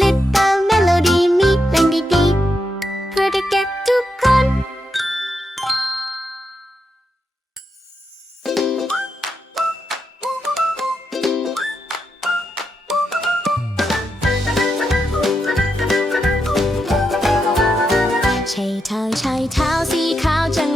Little Melody มีเพลงดีๆเพื่อเด็กๆทุกคน ใช่เท้าใช่เท้าสีขาวจัง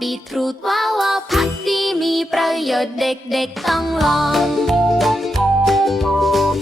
บีทรูทว้าวผักดีมีประโยชน์เด็กๆต้องลอง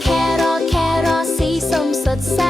แครอทแครอทสีส้มสดใส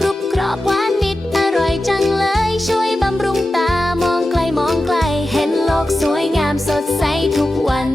กรุบกรอบหวานนิดอร่อยจังเลย ช่วยบำรุงตามองไกลมองไกล เห็นโลกสวยงามสดใสทุกวัน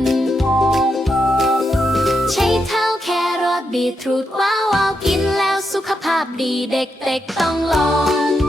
ใช้เท้าแครอทบีทรูทว้าวว้าวกินแล้วสุขภาพดีเด็กๆต้องลอง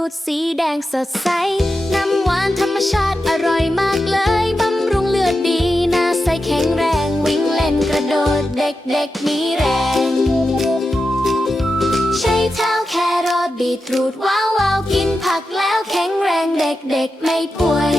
รูทสีแดงสดใส น้ำหวานธรรมชาติอร่อยมากเลย บำรุงเลือดดีหน้าใสแข็งแรง วิ่งเล่นกระโดดเด็กๆมีแรง ใช้เท้าแครอทบีทรูทว้าววาวกินผักแล้วแข็งแรงเด็กๆไม่ป่วย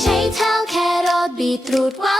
ใช้เท้าแครอทบีทรูทว้าว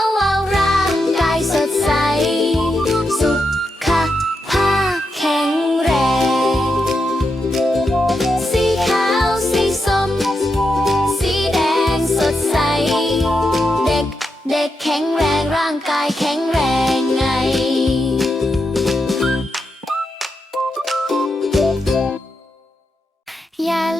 ็กแข็งแรงร่างกายแข็งแรง